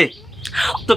এ তো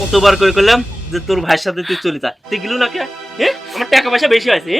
কতবার করে করলাম যে তোর ভাইয়ের সাথে তুই চলে যা। তুই গেলু না কে? হ্যাঁ আমার টাকা পয়সা বেশি আছে?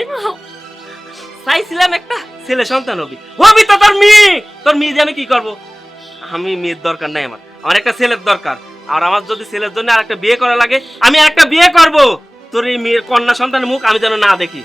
চাইছিলাম একটা। ছেলে সন্তান হবি। হবি তো তোর মেয়ে। তোর মেয়ে দিয়ে আমি কি করব? আমি মেয়ের দরকার নাই আমার। আমার একটা ছেলের দরকার। আর আমার যদি ছেলের জন্য আর একটা বিয়ে করা লাগে আমি আর একটা বিয়ে করব। তোর এই মেয়ের কন্যা সন্তানের মুখ আমি যেন না দেখি।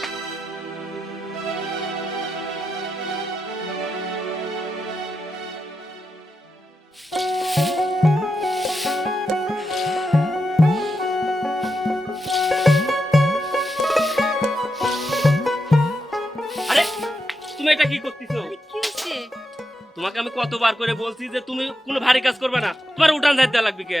তোমাকে আমি কতবার করে বলছি যে তুমি কোনো ভারী কাজ করবে না। তোমার উঠান যাইতে লাগবে কে?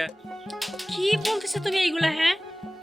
কি বলতেছো তুমি এইগুলা হ্যাঁ?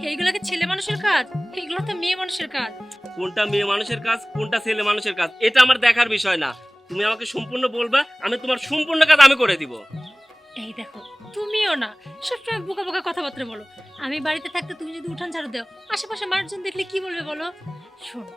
এইগুলা কি ছেলে মানুষের কাজ? এইগুলো তো মেয়ে মানুষের কাজ। কোনটা মেয়ে মানুষের কাজ কোনটা ছেলে মানুষের কাজ এটা আমার দেখার বিষয় না। তুমি আমাকে সম্পূর্ণ বলবা আমি তোমার সম্পূর্ণ কাজ আমি করে দিব। এই দেখো তুমিও না সবসময় বোকা বোকা কথাবার্তা বলো। আমি বাড়িতে থাকতে তুমি যদি উঠান ঝাড়ু দাও আশেপাশে মানুষজন দেখলে কি বলবে বলো? শোনো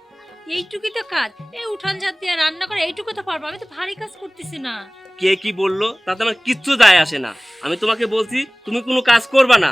এইটুকুই তো কাজ। এই উঠান ঝাড় দিয়ে রান্না করে এইটুকু তো পারব। আমি তো ভারী কাজ করতেছি না। কে কি বলল তাতে আমার কিচ্ছু যায় আসে না। আমি তোমাকে বলছি তুমি কোনো কাজ করবা না।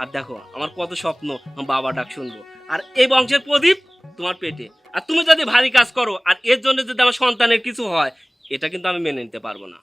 আর দেখো আমার কত স্বপ্ন আমার বাবা ডাক শুনব। আর এই বংশের প্রদীপ তোমার পেটে। আর তুমি যদি ভারী কাজ করো আর এর জন্য যদি আমার সন্তানের কিছু হয় এটা কিন্তু আমি মেনে নিতে পারব না।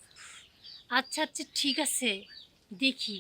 আচ্ছা আচ্ছা ঠিক আছে। দেখি।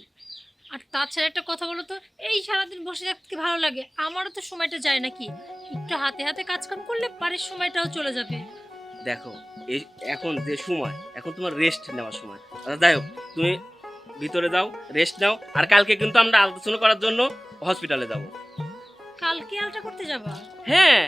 আর তাছাড়া একটা কথা বলো তো এই সারাদিন বসে থাকতে ভালো লাগে? আমারও তো সময়টা যায় নাকি? একটু হাতে হাতে কাজকাম করলে বাড়ির সময়টাও চলে যাবে। দেখো এই এখন যে সময় এখন তোমার রেস্ট নেওয়ার সময়। আচ্ছা যাই হোক তুমি ভিতরে যাও রেস্ট নাও আর কালকে কিন্তু আমরা আলোচনা করার জন্য হসপিটালে যাব। কালকে আলটা করতে যাবা? হ্যাঁ।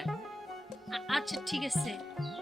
আচ্ছা ঠিক আছে।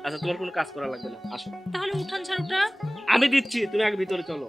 আচ্ছা তোমার কোনো কাজ করা লাগবে না আসো। তাহলে উঠান ঝাড়ুটা। আমি দিচ্ছি তুমি আগে ভিতরে চলো।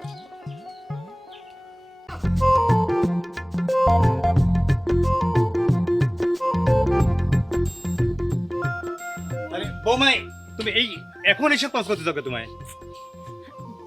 আরে বৌমাই তুমি এই এখন এসব কাজ করতে যাবে তোমায়।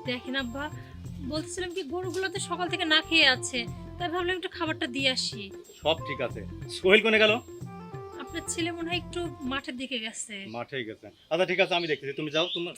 দেখেন আব্বা বলছিলাম কি গরুগুলো তো সকাল থেকে না খেয়ে আছে তাই ভাবলাম একটু খাবারটা দিয়ে আসি। সব ঠিক আছে। সোহেল কোনে গেল? আপনার ছেলে মনে হয় একটু মাঠের দিকে গেছে। মাঠেই গেছে। আচ্ছা ঠিক আছে আমি দেখতেছি। তুমি যাও তোমার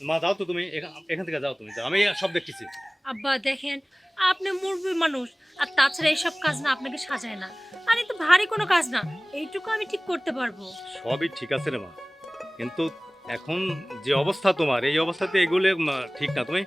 মা যাও তো তুমি এখান এখান থেকে যাও তুমি যাও। আমি সব দেখতেছি। আব্বা দেখেন আপনি মুরবি মানুষ। আর তাছাড়া এইসব কাজ না আপনাকে সাজায় না। আর তো ভারী কোনো কাজ না। এইটুকু আমি ঠিক করতে পারব। সবই ঠিক আছে রে মা। কিন্তু এখন যে অবস্থা তোমার এই অবস্থাতে এগুলো ঠিক না। তুমি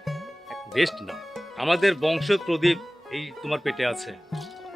রেস্ট নাও আমাদের বংশ প্রদীপ এই তোমার পেটে আছে।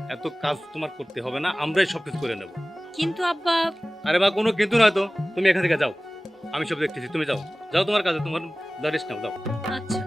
এত কাজ তোমার করতে হবে না। আমরাই সব কিছু করে নেব। কিন্তু আব্বা আরে বা কোনো কিন্তু নয় তো। তুমি এখান থেকে যাও। আমি সব দেখতেছি। তুমি যাও। যাও তোমার কাজে। তোমার রেস্ট নাও যাও। আচ্ছা।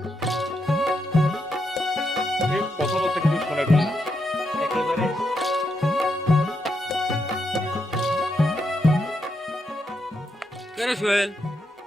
সোহেল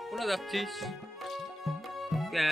কোনে যাচ্ছিস? কে?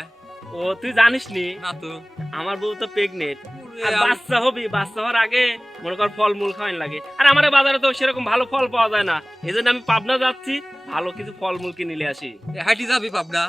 ও তুই জানিস নি না তো। আমার বউ তো প্রেগনেন্ট আর বাচ্চা হবি বাচ্চা হওয়ার আগে মনে কর ফল মূল খাওয়ান লাগে। আর আমার বাজারে তো সেরকম ভালো ফল পাওয়া যায় না। এই জন্য আমি পাবনা যাচ্ছি ভালো কিছু ফল মূল কিনে নিয়ে আসি। হাঁটি যাবি পাবনা?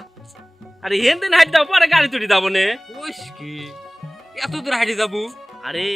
আরে হেন দিন হাইট দাও পরে গাড়ি তুলি যাব নে। কি? এত দূর হাঁটি যাব? আরে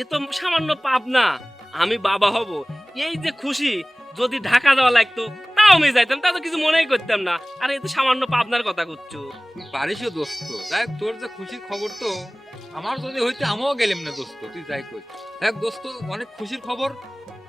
এ তো সামান্য পাবনা। আমি বাবা হব। এই যে খুশি যদি ঢাকা যাওয়া লাগতো তাও আমি যাইতাম তা তো কিছু মনেই করতাম না। আরে এ তো সামান্য পাবনার কথা করছ। তুই পারিসও দোস্ত। দেখ তোর যে খুশির খবর তো আমার যদি হইতে আমিও গেলাম না দোস্ত তুই যাই কই। দেখ দোস্ত অনেক খুশির খবর।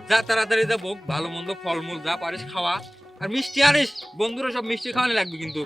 যা তাড়াতাড়ি যা বোক ভালো মন্দ ফলমূল যা পারিস খাওয়া। আর মিষ্টি আনিস বন্ধুরা সব মিষ্টি খাওয়ানো লাগবে কিন্তু।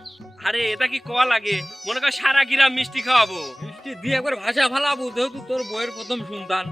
আরে এটা কি কোয়া লাগে? মনে কর সারা গ্রাম মিষ্টি খাওয়াবো। মিষ্টি দিয়ে একবার ভাষা ফালাবো যেহেতু তোর বইয়ের প্রথম সন্তান।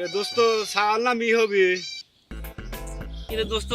এ দোস্ত সাল না মি হবে কিন্তু দোস্ত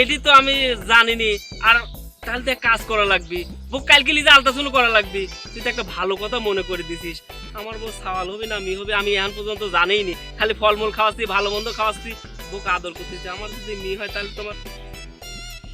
এটি তো আমি জানিনি। আর তাহলে তো কাজ করা লাগবে। বুক কালকে লিজে আলট্রাসাউন্ড করা লাগবে। তুই তো একটা ভালো কথা মনে করে দিছিস। আমার বউ সাওয়াল হবে না মি হবে, আমি এখন পর্যন্ত জানেই জানিনি খালি ফলমূল খাওয়াচ্ছি, ভালো মন্দ খাওয়াচ্ছি। বুক আদর করতেছি। আমার যদি মি হয়, তাহলে তোমার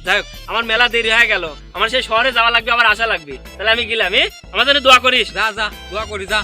যাই হোক, আমার মেলা দেরি হয়ে গেল। আমার সেই শহরে যাওয়া লাগবে, আবার আসা লাগবে। তাহলে আমি গেলাম আমার জন্য দোয়া করিস। যা যা, দোয়া করি, যা।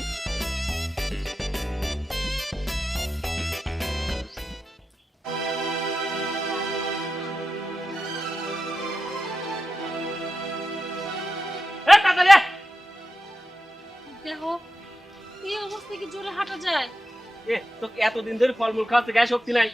তোকে এতদিন ধরে ফলমূল খাওয়াচ্ছে গায়ে শক্তি নাই।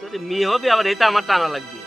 তোর মেয়ে হবে আবার এটা আমার টানা লাগবে।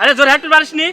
আরে জোরে হাঁটতে পারিস নি?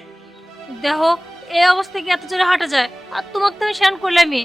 দেখো এই অবস্থায় কি এত জোরে হাঁটা যায়? আর তোমাকে তো আমি শ্যান করলামই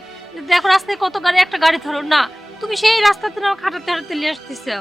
দেখো রাস্তায় কত গাড়ি একটা গাড়ি ধরো না। তুমি সেই রাস্তাতে না খাটাতে হাঁটাতে নিয়ে আসতেছো।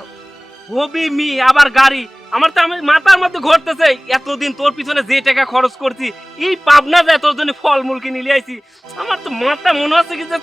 হবি মি আবার গাড়ি। আমার তো আমি মাথার মধ্যে ঘুরতেছে। এতদিন তোর পিছনে যে টাকা খরচ করছি এই পাবনা যায় তোর জন্য ফলমূল কিনে নিয়ে আইছি। আমার তো মাথা মনে হচ্ছে কি যে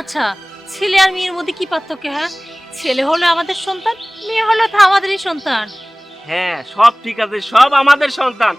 আচ্ছা ছেলে আর মেয়ের মধ্যে কি পার্থক্য হ্যাঁ? ছেলে হলো আমাদের সন্তান মেয়ে হলো তো আমাদেরই সন্তান। হ্যাঁ সব ঠিক আছে সব আমাদের সন্তান।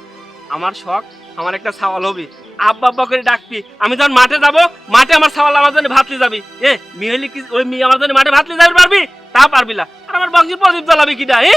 আমার শখ আমার একটা ছাওয়াল হবি। আব্বা আব্বা করে ডাকবি আমি যখন মাঠে যাব মাঠে আমার ছাওয়াল আমার জন্য ভাতলি যাবি। এ মিহলি কি ওই মেয়ে আমার জন্য মাঠে ভাতলি যাবি পারবি? তা পারবি না। আর আমার বংশের প্রদীপ জ্বালাবি কিটা এ?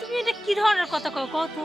তুমি এটা কি ধরনের কথা কও কত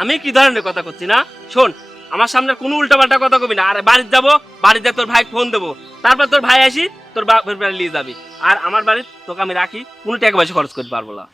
আমি কি ধরনের কথা করছি না? শোন আমার সামনে কোনো উল্টাপাল্টা কথা কবি না। আর বাড়িতে যাব বাড়িতে তোর ভাই ফোন দেবো। তারপর তোর ভাই আসি তোর বাপের বাড়ি নিয়ে যাবি। আর আমার বাড়ি তোকে আমি রাখি কোনো টাকা পয়সা খরচ করতে পারব না।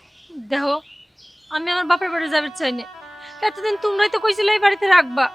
দেখো আমি আমার বাপের বাড়ি যাবে চাই না। এতদিন তোমরাই তো কইছিলে এই বাড়িতে রাখবা।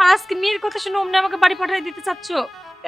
আর আজকে মেয়ের কথা শুনে অমনি আমাকে বাড়ি পাঠিয়ে দিতে চাচ্ছ।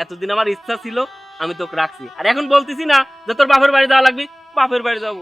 এতদিন আমার ইচ্ছা ছিল আমি তোকে রাখছি। আর এখন বলতেছি না যে তোর বাপের বাড়ি যাওয়া লাগবে বাপের বাড়ি যাব।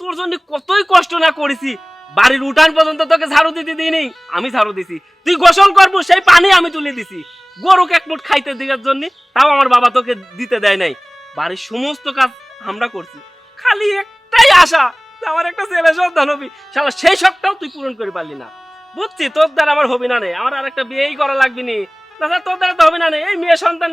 তোর জন্য কতই কষ্ট না করেছি। বাড়ির উঠান পর্যন্ত তোকে ঝাড়ু দিতে দিইনি আমি ঝাড়ু দিছি। তুই গোসল করব সেই পানি আমি তুলে দিছি। গরুকে এক মুঠ খাইতে দেওয়ার জন্য তাও আমার বাবা তোকে দিতে দেয় নাই। বাড়ির সমস্ত কাজ আমরা করছি। খালি একটাই আশা যে আমার একটা ছেলে সন্তান হবি। শালা সেই শখটাও তুই পূরণ করে পারলি না। বুঝছি তোর দ্বারা আমার হবি না রে। আমার আর একটা বিয়েই করা লাগবে নি। তাছাড়া তোর দ্বারা তো হবে না রে। এই মেয়ে সন্তান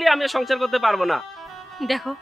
নিয়ে আমি সংসার করতে পারব না। দেখো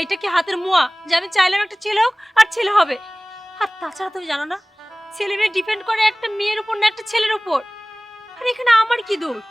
এইটা কি হাতের মুয়া? যে আমি চাইলাম একটা ছেলে হোক আর ছেলে হবে। আর তাছাড়া তুমি জানো না ছেলে মেয়ে ডিপেন্ড করে একটা মেয়ের উপর না একটা ছেলের উপর। আর এখানে আমার কি দোষ?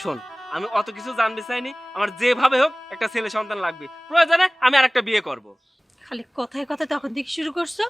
শোন আমি অত কিছু জানতে চাইনি। আমার যেভাবে হোক একটা ছেলে সন্তান লাগবে। প্রয়োজনে আমি আরেকটা বিয়ে করব। খালি কথায় কথায় তখন থেকে শুরু করছ।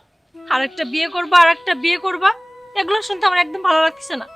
আর একটা বিয়ে করবা আর একটা বিয়ে করবা। এগুলো শুনতে আমার একদম ভালো লাগছে না।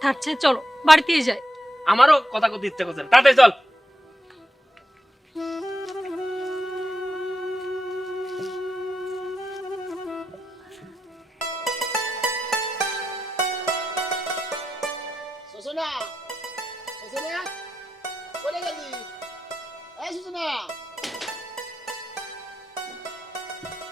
তার চেয়ে চলো বাড়িতেই যাই। আমারও কথা কথা ইচ্ছে করছে তাতে চল।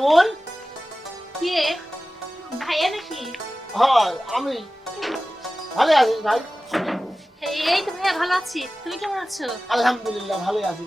বোন কে? ভাইয়া নাকি? হ্যাঁ আমি। ভালো আছি ভাই। এই তো ভাইয়া ভালো আছি। তুমি কেমন আছো? আলহামদুলিল্লাহ ভালোই আছি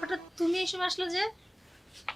হঠাৎ তুমি এই সময় আসলো যে?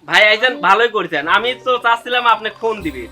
ভাই আইজান ভালোই করছেন। আমি তো চাচ্ছিলাম আপনি ফোন দিবে।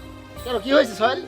কেন কি হয়েছে সোহেল?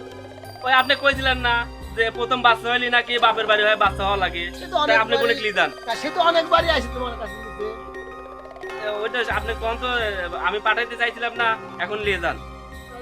ওই আপনি কইছিলেন না যে প্রথম বাচ্চা হইলি নাকি বাপের বাড়ি হয় বাচ্চা হওয়া লাগে? সে তো তাই আপনি বলে অনেকবারই- ক্লি যান সে তো অনেকবারই আছে তোমার কাছে। ওইটা আপনি কোন তো আমি পাঠাইতে চাইছিলাম না এখন নিয়ে যান।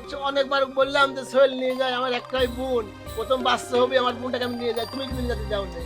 সে অনেকবার বললাম যে সোহেল নিয়ে যায় আমার একটাই বোন। প্রথম বাচ্চা হবে আমার বোনটাকে আমি নিয়ে যাই। তুমি কিন্তু নিয়ে যেতে যাও না?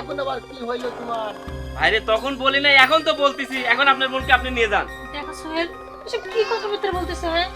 এখন আবার কি হইল তোমার? ভাইরে তখন বলি না এখন তো বলতেছি। এখন আপনার বোনকে আপনি নিয়ে যান। দেখো সোহেল এসব কি কথাবার্তা বলতেছে হ্যাঁ?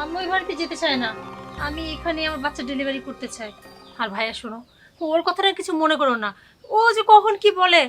আমি ওই বাড়িতে যেতে চাই না। আমি এখানে আমার বাচ্চা ডেলিভারি করতে চাই। আর ভাইয়া শোনো ওর কথাটা কিছু মনে করো না। ও যে কখন কি বলে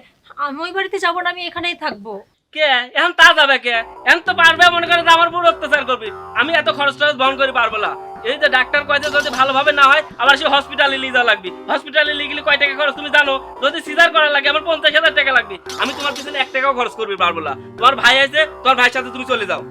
আমি ওই বাড়িতে যাব না আমি এখানেই থাকব। কে? এখন তা যাবে কে? এখন তো পারবে, মনে করে আমার পুরো অত্যাচার করবি। আমি এত খরচ টরচ বহন করে পারব না। এই যে ডাক্তার কয় যদি ভালোভাবে না হয়, আবার সে হসপিটালে নিয়ে যাওয়া লাগবে। হসপিটালে নিয়ে গেলে কয় টাকা খরচ তুমি জানো? যদি সিজার করা লাগে, আমার পঞ্চাশ হাজার টাকা লাগবে। আমি তোমার পিছনে এক টাকাও খরচ করবি পারব না। তোমার ভাই আছে, তোমার ভাইয়ের সাথে তুমি চলে যাও।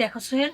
দেখো সোহেল,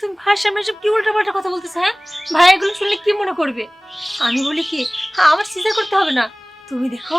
তুমি ভাইয়ের সামনে সব কি উল্টা পাল্টা কথা বলতেছো হ্যাঁ? ভাই এগুলো শুনলে কি মনে করবে? আমি বলি কি, আমার সিজার করতে হবে না। তুমি দেখো,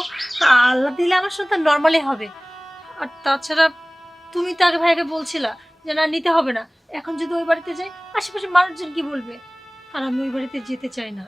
আল্লাহ দিলে আমার সন্তান নর্মালি হবে। আর তাছাড়া তুমি তো আগে ভাইকে বলছিলা যে না নিতে হবে না। এখন যদি ওই বাড়িতে যাই আশেপাশে মানুষজন কি বলবে? আর আমি ওই বাড়িতে যেতে চাই না।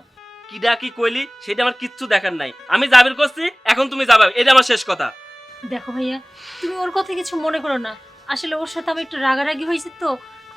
কিডা কি কইলি? সেটা আমার কিচ্ছু দেখার নাই। আমি জাবির করছি এখন তুমি যাবে। এটা আমার শেষ কথা। দেখো ভাইয়া তুমি ওর কথা কিছু মনে করো না। আসলে ওর সাথে আমি একটু রাগারাগি হয়েছে তো।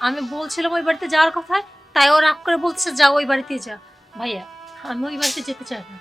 আমি বলছিলাম ওই বাড়িতে যাওয়ার কথা তাই ও রাগ করে বলছে যা ওই বাড়িতে যা। ভাইয়া আমি ওই বাড়িতে যেতে চাই না।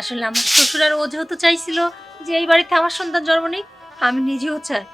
আসলে আমার শ্বশুর আর ও যেহেতু চাইছিল যে এই বাড়িতে আমার সন্তান জন্ম নেই আমি নিজেও চাই।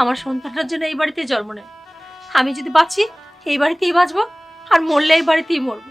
আমার সন্তানটার জন্য এই বাড়িতে জন্ম নেয়। আমি যদি বাঁচি, এই বাড়িতেই বাঁচবো, আর মরলে এই বাড়িতেই মরবো।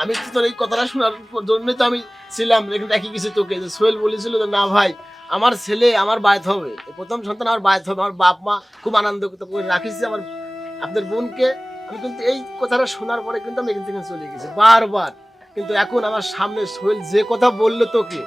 আমি তো তোর এই কথাটা শোনার জন্যই তো আমি ছিলাম একই কিছু তোকে। যে সোহেল বলেছিল যে, না ভাই, আমার ছেলে আমার বায়ত হবে। প্রথম সন্তান আমার বায়ত হবে। আমার বাপ মা খুব আনন্দ করে রাখিস আমার আপনার বোনকে। আমি কিন্তু এই কথাটা শোনার পরে কিন্তু আমি এখান থেকে চলে গেছি। বারবার। কিন্তু এখন আমার সামনে সোহেল যে কথা বলল তোকে,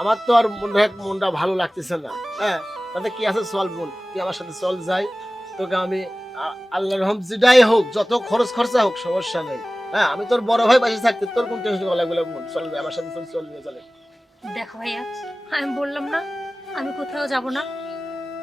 আমার তো আর মনে হয় মনটা ভালো লাগতেছে না। হ্যাঁ? তাতে কি আছে? চল বোন তুই আমার সাথে চল যাই। তোকে আমি আল্লাহ রহম যেটাই হোক যত খরচ খরচা হোক সমস্যা নেই। হ্যাঁ আমি তোর বড় ভাই পাশে থাকতে তোর কোন টেনশন করা লাগবে? বল চল আমার সাথে চল চল চলে। দেখো ভাইয়া আমি বললাম না আমি কোথাও যাব না।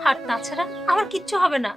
আর তাছাড়া আমার কিচ্ছু হবে না।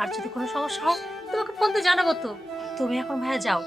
আর যদি কোনো সমস্যা হয় তোমাকে ফোন তো জানাব তো। তুমি এখন ভাইয়া যাও।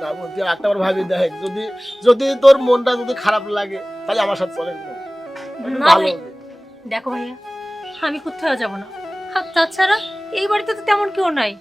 না বলতে একটা বার ভাবি দেখ যদি যদি তোর মনটা যদি খারাপ লাগে তাহলে আমার সাথে চলে না ভাই দেখো ভাইয়া আমি কোথাও যাব না। আর তাছাড়া এই বাড়িতে তো তেমন কেউ নাই।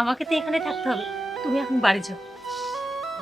আমাকে তো এখানে থাকতে হবে। তুমি এখন বাড়ি যাও।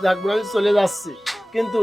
যাক বলে আমি চলে যাচ্ছি। কিন্তু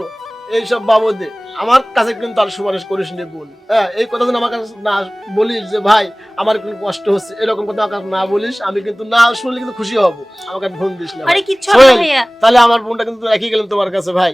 এইসব বাবদে আমার কাছে কিন্তু আর সুপারিশ করিস নি বল হ্যাঁ এই কথা যেন আমার কাছে না বলিস যে ভাই আমার কোনো কষ্ট হচ্ছে। এরকম কথা আমার না বলিস আমি কিন্তু না শুনলে কিন্তু খুশি হব। আমাকে ফোন দিস না ভাই। আরে কিচ্ছু হবে না ভাইয়া। তাহলে আমার বোনটা কিন্তু রেখে গেলাম তোমার কাছে ভাই।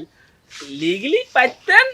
লিগলি পাইতেন?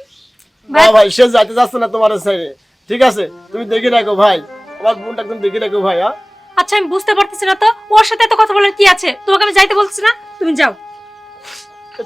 না ভাই সে যাইতে যাচ্ছে না তোমার সাইডে ঠিক আছে তুমি দেখে রাখো ভাই। আমার বোনটা একদম দেখে রাখো ভাই হ্যাঁ? আচ্ছা আমি বুঝতে পারতেছি না তো। ওর সাথে এত কথা বলার কি আছে? তোমাকে আমি যাইতে বলছি না? তুমি যাও।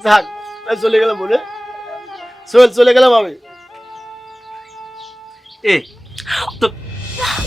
থাক চলে গেলাম বলে সোহেল চলে গেলাম আমি। এ তো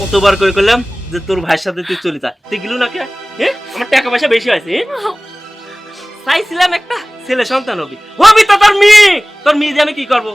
কতবার করে করলাম যে তোর ভাইয়ের সাথে তুই চলে যা। তুই গেলু না কে? হ্যাঁ আমার টাকা পয়সা বেশি আছে? চাইছিলাম একটা ছেলে সন্তান হবি। হবি তো তোর মেয়ে। তোর মেয়ে দিয়ে আমি কি করব?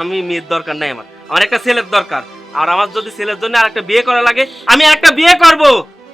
আমি মেয়ের দরকার নাই আমার। আমার একটা ছেলের দরকার। আর আমার যদি ছেলের জন্য আর একটা বিয়ে করা লাগে, আমি আর একটা বিয়ে করব।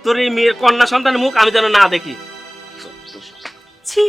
তোর এই মেয়ের কন্যা সন্তানের মুখ আমি যেন না দেখি। ছি,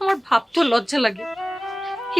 আমার ভাবতে লজ্জা লাগে।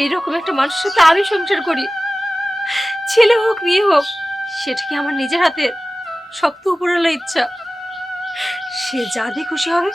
এইরকম একটা মানুষের সাথে আমি সংসার করি। ছেলে হোক, মেয়ে হোক, সেটা কি আমার নিজের হাতে? সব তো উপরওয়ালা ইচ্ছা। সে যাতে খুশি হবে,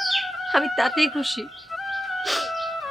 আমি তাতেই খুশি।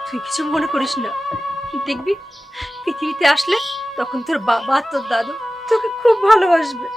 তুই কিছু মনে করিস না। দেখবি পৃথিবীতে আসলে তখন তোর বাবা, তোর দাদু তোকে খুব ভালোবাসবে।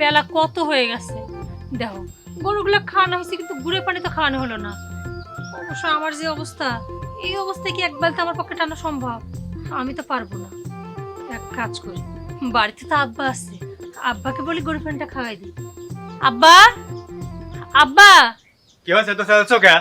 বেলা কত হয়ে গেছে। দেখো, গরুগুলো খাওয়ানো হয়েছে, কিন্তু গুড়ে পানি তো খাওয়ানো হলো না। অবশ্য আমার যে অবস্থা, এই অবস্থায় কি এক বালতি আমার পক্ষে টানা সম্ভব? আমি তো পারব না। এক কাজ করি, বাড়িতে তো আব্বা আছে, আব্বাকে বলি গরু পানিটা খাওয়াই দিই। আব্বা! আব্বা! কি হয়েছে? তো চাচ্ছ কে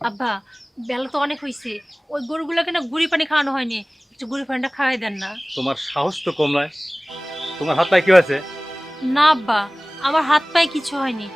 আব্বা বেলা তো অনেক হয়েছে ওই গরুগুলোকে না গুড়ি পানি খাওয়ানো হয়নি। একটু গুড়ি পানিটা খাওয়াই দেন না। তোমার সাহস তো কম নয়। তোমার হাত পায়ে কি হয়েছে? না আব্বা আমার হাত পায়ে কিছু হয়নি।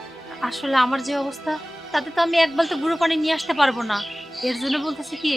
আসলে আমার যে অবস্থা তাতে তো আমি এক বালতি গুঁড়ো পানি নিয়ে আসতে পারব না। এর জন্য বলতেছি কি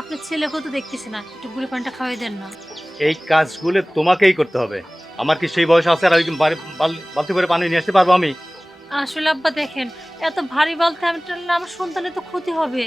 আপনার ছেলেকেও তো দেখতেছি না একটু গুঁড়ো পানিটা খাওয়াই দেন না। এই কাজগুলো তোমাকেই করতে হবে। আমার কি সেই বয়স আছে আর একদম বালতি করে পানি নিয়ে আসতে পারব আমি? আসলে আব্বা দেখেন এত ভারী বালতি আমি টানলে আমার সন্তানের তো ক্ষতি হবে।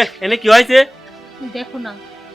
এ এনে কি হয়েছে? দেখো না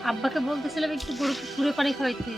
আব্বাকে বলতেছিলাম একটু পানি খাওয়াইতে।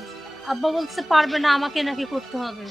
আব্বা বলতেছে পারবে না আমাকে নাকি করতে হবে।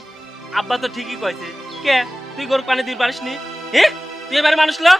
আব্বা তো ঠিকই কইছে। কে? তুই গরু পানি দিতে পারিস নি? হ্যাঁ তুই এবারে মানুষ লো।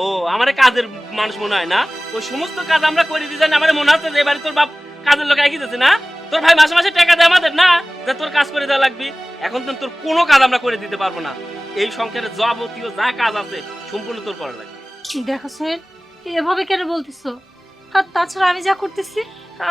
ও আমার কাজের মানুষ মনে হয় না? ওই সমস্ত কাজ আমরা করে দিই জানি আমার মনে হচ্ছে যে এবারে তোর বাপ কাজের লোক একই না? তোর ভাই মাসে মাসে টাকা দেয় আমাদের না? যে তোর কাজ করে দেওয়া লাগবে এখন তো তোর কোনো কাজ আমরা করে দিতে পারব না। এই সংসারে যাবতীয় যা কাজ আছে সম্পূর্ণ তোর করা লাগবে। দেখো সোহেল এভাবে কেন বলতেছো? আর তাছাড়া আমি যা করতেছি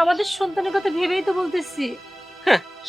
আমাদের সন্তানের কথা ভেবেই তো বলতেছি।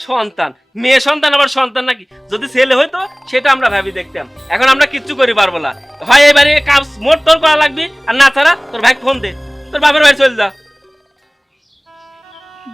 সন্তান। মেয়ে সন্তান আবার সন্তান নাকি? যদি ছেলে হইতো সেটা আমরা ভাবি দেখতাম। এখন আমরা কিচ্ছু করি পারব না। হয় এবারে কাজ মোট তোর করা লাগবে আর না ছাড়া তোর ভাই ফোন দে। তোর বাপের ভাই চলে যা।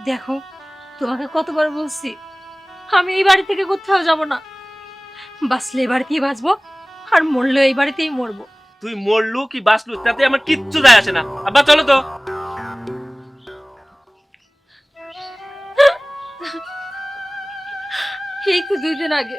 দেখো তোমাকে কতবার বলছি আমি এই বাড়ি থেকে কোথাও যাব না। বাঁচলে এই বাড়িতেই বাঁচবো? আর মরলেও এই বাড়িতেই মরবো। তুই মরলু কি বাঁচলু তাতে আমার কিচ্ছু যায় আসে না। আব্বা চলো তো। এই তো দুই দিন আগে।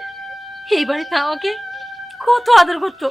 এই বাড়িতে আমাকে কত আদর করতো।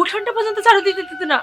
উঠানটা পর্যন্ত চারু দিতে দিত না।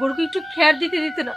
গরুকে একটু ফেয়ার দিতে দিত না।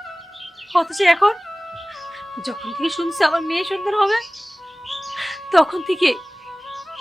অথচ এখন যখন থেকে শুনছে আমার মেয়ে সন্তান হবে তখন থেকে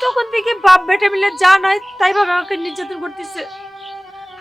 তখন থেকে বাপ বেটা মিলে যা নয় তাই ভাবে আমাকে নির্যাতন করতেছে।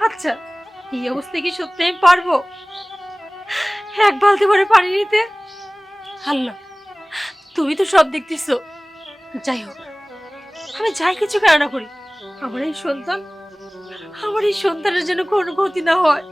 আচ্ছা এই অবস্থায় কি সত্যি আমি পারব? এক বালতি ভরে পানি নিতে? আল্লাহ, তুমি তো সব দেখতেছো। যাই হোক, আমি যাই কিছু কেন না করি। আমার এই সন্তান, আমার এই সন্তানের যেন কোনো ক্ষতি না হয়।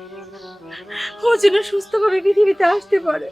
ও যেন সুস্থভাবে পৃথিবীতে আসতে পারে।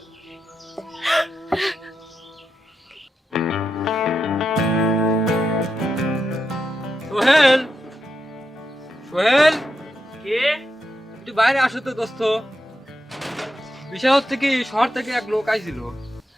একটু বাইরে আসো তো দোস্ত। বিষয় হচ্ছে কি শহর থেকে এক লোক আইছিল।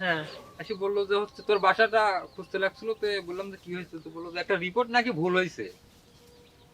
হ্যাঁ। এসে বলল যে হচ্ছে তোর বাসাটা খুঁজতে লাগছিল তো বললাম যে কি হয়েছে তো বলল যে একটা রিপোর্ট নাকি ভুল হয়েছে।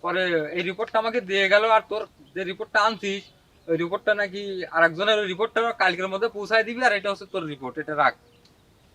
পরে এই রিপোর্টটা আমাকে দিয়ে গেল আর তোর যে রিপোর্টটা আনছিস ওই রিপোর্টটা নাকি আরেকজনের ওই রিপোর্টটা কালকের মধ্যে পৌঁছায় দিবি আর এটা হচ্ছে তোর রিপোর্ট এটা রাখ।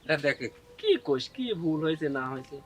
এটা দেখে। কি কোষ কি ভুল হয়েছে না হয়েছে?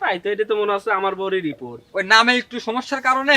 তাই তো এটা তো মনে হচ্ছে আমার বড়ই রিপোর্ট ওই নামে একটু সমস্যার কারণে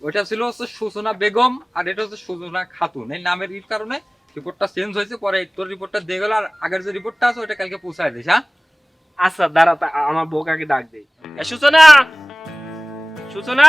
ওইটা ছিল হচ্ছে সূচনা বেগম আর এটা হচ্ছে সূচনা খাতুন। এই নামের ইর কারণে রিপোর্টটা চেঞ্জ হয়েছে পরে তোর রিপোর্টটা দিয়ে গেল আর আগের যে রিপোর্টটা আছে ওটা কালকে পৌঁছায় দিস হ্যাঁ? আচ্ছা দাঁড়া তা আমার বোকাকে ডাক দেই এ, সূচনা সূচনা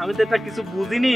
আমি তো এটা কিছু বুঝিনি।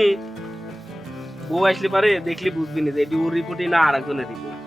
বউ আসলে পারে দেখলি বুঝবি না যে এটি ওর রিপোর্টই না আর একজনের রিপোর্ট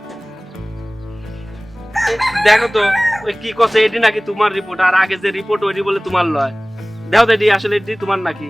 দেখো তো। ওই কি করছে এটি নাকি তোমার রিপোর্ট আর আগে যে রিপোর্ট ওইটি বলে তোমার লয়। দেখো তো আসলে এটি তোমার নাকি?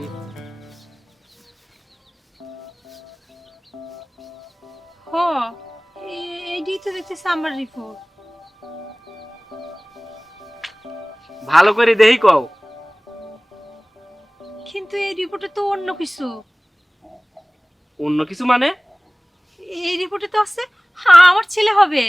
হ এ- তো দেখতেছে আমার রিপোর্ট। ভালো করে দেহি কও। কিন্তু এই রিপোর্টে তো অন্য কিছু। অন্য কিছু মানে? এই রিপোর্টে তো আছে হ্যাঁ আমার ছেলে হবে।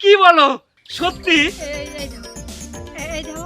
কি বলো? সত্যি? এই দেখো এই দেখো।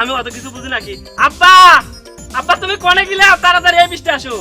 আমি অত কিছু বুঝি নাকি আব্বা! আব্বা তুমি কনে গেলে? তাড়াতাড়ি এই বৃষ্টি আসো।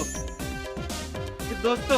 দোস্ত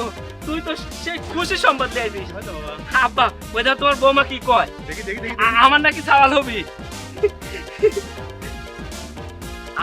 তুই তো সেই খুশি সম্পদ দিয়েছিস আব্বা ওই দেখো তোমার বৌমা কি কয়? দেখি দেখি দেখি আমার নাকি সওয়াল হবি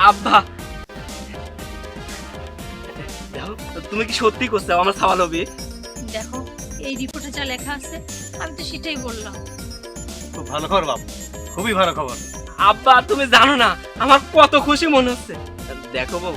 আব্বা। দেখো তুমি কি সত্যি করছ আমার সওয়াল হবি দেখো এই রিপোর্টে যা লেখা আছে আমি তো সেটাই বললাম। খুব ভালো খবর বাপ। খুবই ভালো খবর। আব্বা, তুমি জানো না, আমার কত খুশি মনে হচ্ছে। দেখো বউ,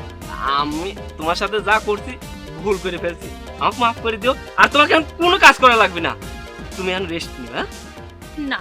আমি তোমার সাথে যা করছি, ভুল করে ফেলছি। আমাকে মাফ করে দিও, আর তোমাকে এখন কোনো কাজ করা লাগবে না। তুমি এখন রেস্ট নিও হ্যাঁ? না,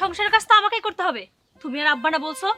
সংসারের কাজ তো আমাকেই করতে হবে। তুমি আর আব্বা না বলছো,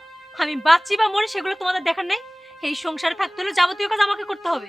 আমি বাচ্চি বা মরি সেগুলো তোমাদের দেখার নেই। এই সংসারে থাকতে হলে যাবতীয় কাজ আমাকে করতে হবে।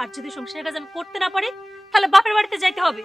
আর যদি সংসারের কাজ আমি করতে না পারি, তাহলে বাপের বাড়িতে যাইতে হবে।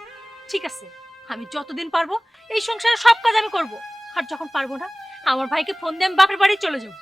ঠিক আছে, আমি যতদিন পারব, এই সংসারের সব কাজ আমি করব। আর যখন পারব না আমার ভাইকে ফোন দিয়ে আমি বাপের বাড়ি চলে যাব।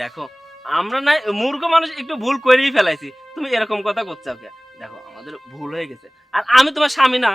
দেখো আমরা না মূর্খ মানুষ একটু ভুল করেই ফেলাইছি। তুমি এরকম কথা করছ ওকে দেখো আমাদের ভুল হয়ে গেছে। আর আমি তোমার স্বামী না।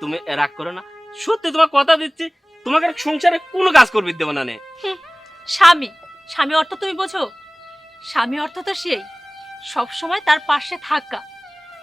তুমি রাগ করো না। সত্যি তোমার কথা দিচ্ছি তোমাকে সংসারে কোনো কাজ করবি দেবো না নে। স্বামী স্বামী অর্থ তুমি বোঝো? স্বামী অর্থ তো সেই সব সময় তার পাশে থাকা।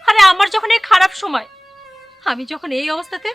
আরে আমার যখন এই খারাপ সময় আমি যখন এই অবস্থাতে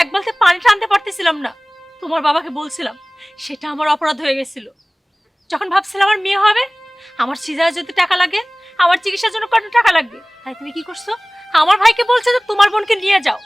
এক বলতে পানি টানতে পারতেছিলাম না। তোমার বাবাকে বলছিলাম, সেটা আমার অপরাধ হয়ে গেছিল। যখন ভাবছিলাম আমার মেয়ে হবে, আমার সিজারে যদি টাকা লাগে, আমার চিকিৎসার জন্য কত টাকা লাগবে? তাই তুমি কি করছ? আমার ভাইকে বলছো যে তোমার বোনকে নিয়ে যাও।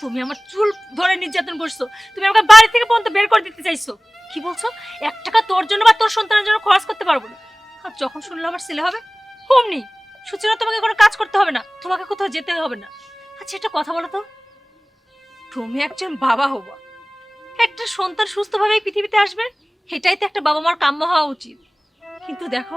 তুমি আমার চুল ধরে নির্যাতন করছ। তুমি আমাকে বাড়ি থেকে পর্যন্ত বের করে দিতে চাইছো। কি বলছো? এক টাকা তোর জন্য বা তোর সন্তানের জন্য খরচ করতে পারব না। আর যখন শুনলো আমার ছেলে হবে, অমনি। সুচিরা তোমাকে কোনো কাজ করতে হবে না। তোমাকে কোথাও যেতে হবে না। আচ্ছা একটা কথা বলো তো। তুমি একজন বাবা হবা একটা সন্তান সুস্থভাবে এই পৃথিবীতে আসবে, এটাই তো একটা বাবা মার কাম্য হওয়া উচিত। কিন্তু দেখো,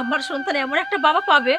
আমার সন্তান এমন একটা বাবা পাবে,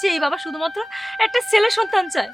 যে এই বাবা শুধুমাত্র একটা ছেলে সন্তান চায়।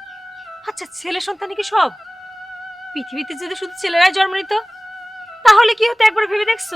আচ্ছা ছেলে সন্তানই কি সব? পৃথিবীতে যদি শুধু ছেলেরাই জন্ম নিত, তাহলে কি হতো একবার ভেবে দেখছ?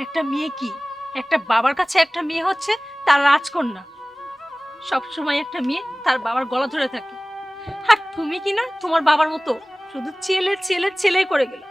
একটা মেয়ে কি? একটা বাবার কাছে একটা মেয়ে হচ্ছে তার রাজকন্যা। সব সময় একটা মেয়ে তার বাবার গলা ধরে থাকে। আর তুমি কি না তোমার বাবার মতো শুধু ছেলে ছেলে ছেলেই করে গেল।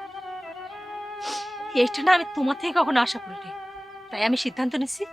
এইটা না আমি তোমার থেকে কখনো আশা করিনি। তাই আমি সিদ্ধান্ত নিচ্ছি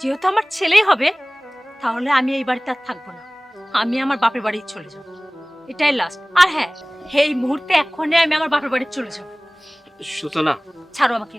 যেহেতু আমার ছেলেই হবে তাহলে আমি এই বাড়িতে আর থাকব না। আমি আমার বাপের বাড়ি চলে যাব। এটাই লাস্ট আর হ্যাঁ এই মুহূর্তে এক্ষণে আমি আমার বাপের বাড়ি চলে যাব। সূচনা ছাড়ো আমাকে।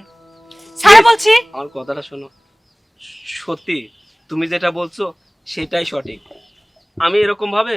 ছাড়ো বলছি। আমার কথাটা শোনো। সত্যি তুমি যেটা বলছো সেটাই সঠিক। আমি এরকম ভাবে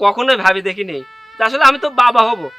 কখনোই ভাবি দেখিনি আসলে আমি তো বাবা হব।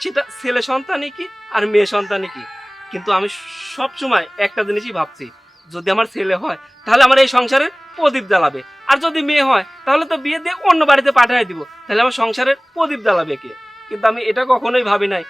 সেটা ছেলে সন্তানই কি আর মেয়ে সন্তানই কি? কিন্তু আমি সব সময় একটা জিনিসই ভাবছি, যদি আমার ছেলে হয়, তাহলে আমার এই সংসারের প্রদীপ জ্বালাবে। আর যদি মেয়ে হয়, তাহলে তো বিয়ে দিয়ে অন্য বাড়িতে পাঠিয়ে দিব। তাহলে আমার সংসারের প্রদীপ জ্বালাবে কে? কিন্তু আমি এটা কখনোই ভাবি নাই।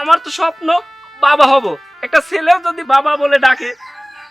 আমার তো স্বপ্ন বাবা হব। একটা ছেলেও যদি বাবা বলে ডাকে,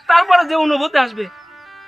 তারপরে যে অনুভূতি আসবে,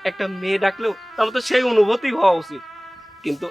একটা মেয়ে ডাকলেও তার তো সেই অনুভূতি হওয়া উচিত। কিন্তু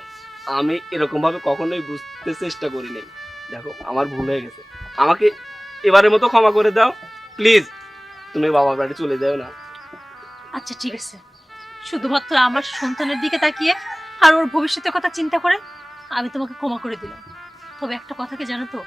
আমি এরকম ভাবে কখনোই বুঝতে চেষ্টা করি নাই দেখো, আমার ভুল হয়ে গেছে। আমাকে এবারের মতো ক্ষমা করে দাও। প্লিজ, তুমি বাবার বাড়ি চলে যাও না। আচ্ছা ঠিক আছে। শুধুমাত্র আমার সন্তানের দিকে তাকিয়ে আর ওর ভবিষ্যতের কথা চিন্তা করে আমি তোমাকে ক্ষমা করে দিলাম। তবে একটা কথা কি জানো তো?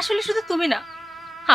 আসলে শুধু তুমি না,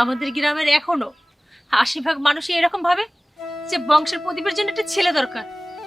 আমাদের গ্রামের এখনও আশি ভাগ মানুষই এরকম ভাবে যে বংশের প্রদীপের জন্য একটা ছেলে দরকার।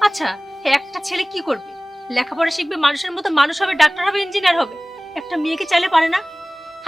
আচ্ছা একটা ছেলে কি করবে? লেখাপড়া শিখবে, মানুষের মতো মানুষ হবে, ডাক্তার হবে ইঞ্জিনিয়ার হবে। একটা মেয়েকে চাইলে পারে না।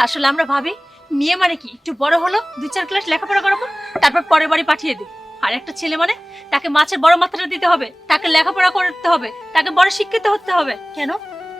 আসলে আমরা ভাবি, মেয়ে মানে কি? একটু বড় হলো দুই চার ক্লাস লেখাপড়া করাবো, তারপর পরের বাড়ি পাঠিয়ে দেবো আর একটা ছেলে মানে তাকে মাছের বড় মাত্রাটা দিতে হবে, তাকে লেখাপড়া করতে হবে, তাকে বড় শিক্ষিত হতে হবে। কেন?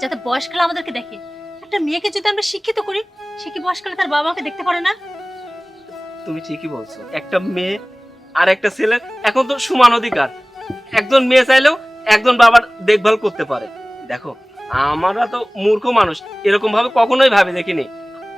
যাতে বয়সকালে আমাদেরকে দেখে। একটা মেয়েকে যদি আমরা শিক্ষিত করি, সে কি বয়সকালে তার বাবা মাকে দেখতে পারে না? তুমি ঠিকই বলছো। একটা মেয়ে আর একটা ছেলে, এখন তো সমান অধিকার। একজন মেয়ে চাইলেও একজন বাবার দেখভাল করতে পারে। দেখো আমরা তো মূর্খ মানুষ এরকম ভাবে কখনোই ভাবে দেখিনি।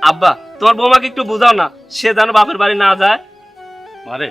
আব্বা তোমার বৌমাকে একটু বোঝাও না সে যেন বাপের বাড়ি না যায়। মারে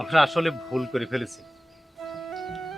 আমরা আসলে ভুল করে ফেলেছি।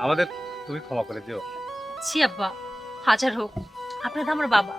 আমাদের তুমি ক্ষমা করে দিও। ছি আব্বা হাজার হোক। আপনি তো আমার বাবা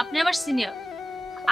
আপনি আমার সিনিয়র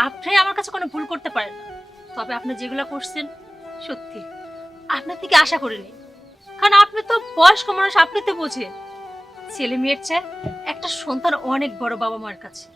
আপনি আমার কাছে কোনো ভুল করতে পারেন না। তবে আপনি যেগুলো করছেন সত্যি আপনার থেকে আশা করিনি। কারণ আপনি তো বয়স্ক মানুষ আপনি তো বোঝেন। ছেলে মেয়ের চেয়ে একটা সন্তান অনেক বড় বাবা মার কাছে।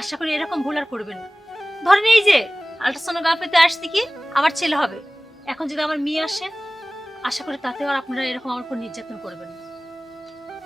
আশা করি এরকম ভুল আর করবেন না। ধরেন এই যে আলট্রাসোনোগ্রাফিতে আসছে কি আমার ছেলে হবে। এখন যদি আমার মেয়ে আসে আশা করি তাতেও আর আপনারা এরকম আমার উপর নির্যাতন করবেন না।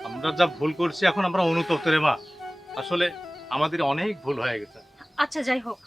আমরা যা ভুল করছি এখন আমরা অনুতপ্ত রে মা। আসলে আমাদের অনেক ভুল হয়ে গেছে। আচ্ছা যাই হোক।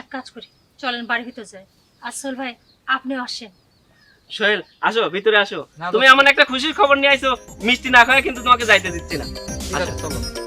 এক কাজ করি। চলেন বাড়ির ভিতর যাই। আসল ভাই আপনিও আসেন। সোহেল আসো ভিতরে আসো। তুমি আমার এমন একটা খুশির খবর নিয়ে আইছো। মিষ্টি না খাওয়া কিন্তু তোমাকে যাইতে দিচ্ছি না। আচ্ছা চলো।